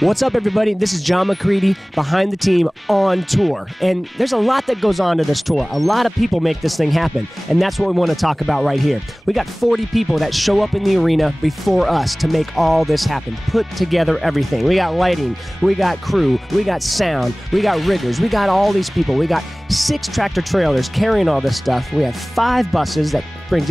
What's up, everybody? This is John Macready behind the team on tour. And there's a lot that goes on to this tour. A lot of people make this thing happen. And that's what we want to talk about right here. We got 40 people that show up in the arena before us to make all this happen, put together everything. We got lighting, we got crew, we got sound, we got riggers, we got all these people. We got six tractor trailers carrying all this stuff. We have five buses that brings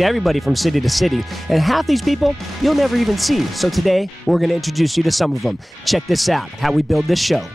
everybody from city to city. And half these people you'll never even see. So today, we're going to introduce you to some of them. Check this out how we build this show.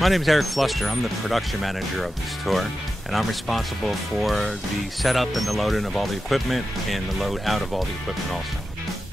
My name is Eric Fluster. I'm the production manager of this tour, and I'm responsible for the setup and the loading of all the equipment and the load out of all the equipment also.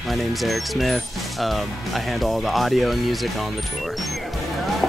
My name is Eric Smith. Um, I handle all the audio and music on the tour.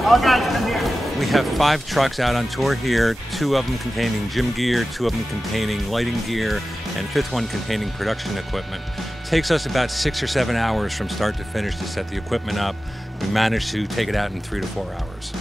All guys, come here. We have five trucks out on tour here, two of them containing gym gear, two of them containing lighting gear, and fifth one containing production equipment. It takes us about six or seven hours from start to finish to set the equipment up. We manage to take it out in three to four hours.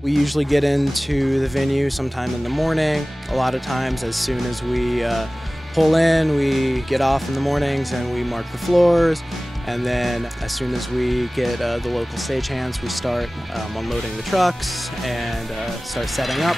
We usually get into the venue sometime in the morning. A lot of times, as soon as we uh, pull in, we get off in the mornings and we mark the floors. And then as soon as we get uh, the local stagehands, we start um, unloading the trucks and uh, start setting up.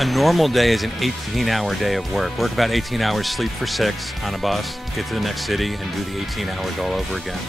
A normal day is an 18 hour day of work. Work about 18 hours, sleep for six on a bus, get to the next city, and do the 18 hours all over again.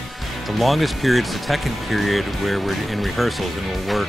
The longest period is the tech-in period where we're in rehearsals and we'll work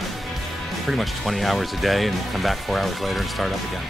pretty much 20 hours a day and come back four hours later and start up again.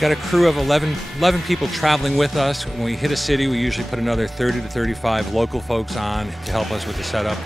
Got a crew of 11, 11 people traveling with us. When we hit a city, we usually put another 30 to 35 local folks on to help us with the setup.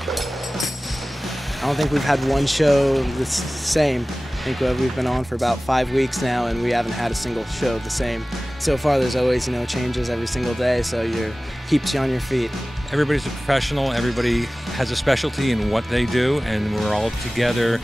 I don't think we've had one show the same. I think uh, we've been on for about five weeks now, and we haven't had a single show the same. So far, there's always you know changes every single day, so you keeps you on your feet. Everybody's a professional. Everybody has a specialty in what they do, and we're all together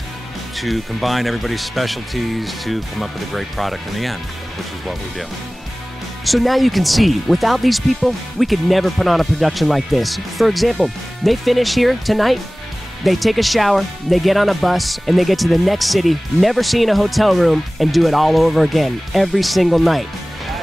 to combine everybody's specialties to come up with a great product in the end which is what we do. So now you can see, without these people, we could never put on a production like this. For example, they finish here tonight, they take a shower, they get on a bus, and they get to the next city, never seeing a hotel room, and do it all over again every single night.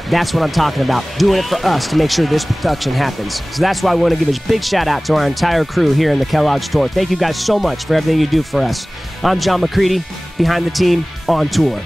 That's what I'm talking about, doing it for us to make sure this production happens. So that's why I want to give a big shout out to our entire crew here in the Kellogg's Tour. Thank you guys so much for everything you do for us. I'm John Macready, behind the team on tour.